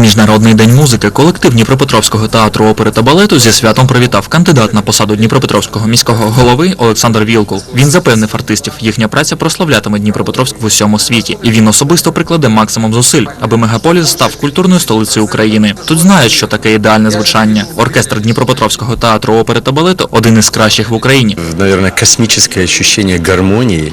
Міжнародний день музики колектив Дніпропетровського театру опери та балету зі святом привітав кандидат на посаду Дніпропетровського міського голови Олександр Вілкул. Він запевнив артистів, їхня праця прославлятиме Дніпропетровськ в усьому світі, і він особисто прикладе максимум зусиль, аби мегаполіс став культурною столицею України. Тут знають, що таке ідеальне звучання. Оркестр Дніпропетровського театру опери та балету один із кращих в Україні. наверное, космическое ощущение гармонии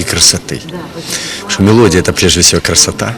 и красоты. Что мелодия – это прежде всего красота.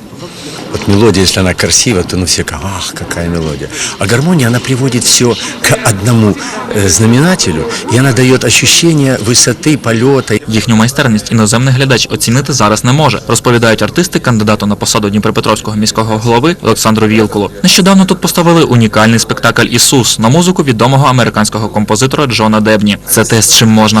Вот мелодия, если она красива, то ну все как, ах, какая мелодия. А гармония, она приводит все к одному э, знаменателю, и она дает ощущение высоты, полета. Їхню майстерність іноземний глядач оцінити зараз не може, розповідають артисти кандидату на посаду Дніпропетровського міського голови Олександру Вілкулу. Нещодавно тут поставили унікальний спектакль Ісус на музику відомого американського композитора Джона Дебні. Це те, з чим можна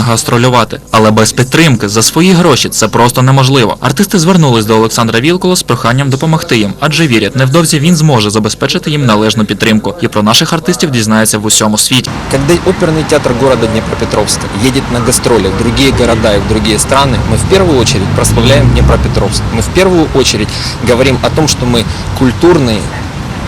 гастролювати, але без підтримки за свої гроші це просто неможливо. Артисти звернулись до Олександра Вілкула з проханням допомогти їм, адже вірять, невдовзі він зможе забезпечити їм належну підтримку. І про наших артистів дізнається в усьому світі. Когда оперный театр города Днепропетровска едет на гастроли в другие города и в другие страны, мы в первую очередь прославляем Днепропетровск. Мы в первую очередь говорим о том, что мы культурный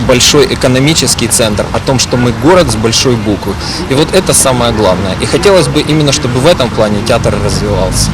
большой экономический центр, о том, что мы город с большой буквы. И вот это самое главное. И хотелось бы именно, чтобы в этом плане театр развивался.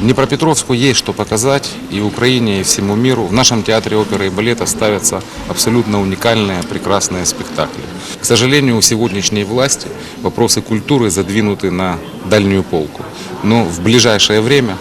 Днепропетровску есть что показать и Украине, и всему миру. В нашем театре оперы и балета ставятся абсолютно уникальные, прекрасные спектакли. К сожалению, у сегодняшней власти вопросы культуры задвинуты на дальнюю полку. Но в ближайшее время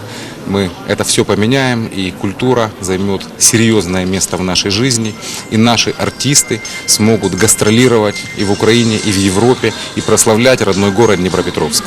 мы это все поменяем, и культура займет серьезное место в нашей жизни, и наши артисты смогут гастролировать и в Украине, и в Европе, и прославлять родной город Днепропетровск.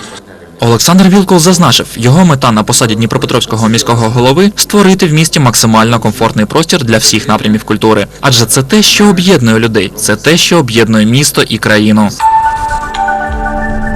Олександр Вілкул зазначив, його мета на посаді Дніпропетровського міського голови створити в місті максимально комфортний простір для всіх напрямів культури. Адже це те, що об'єднує людей, це те, що об'єднує місто і країну.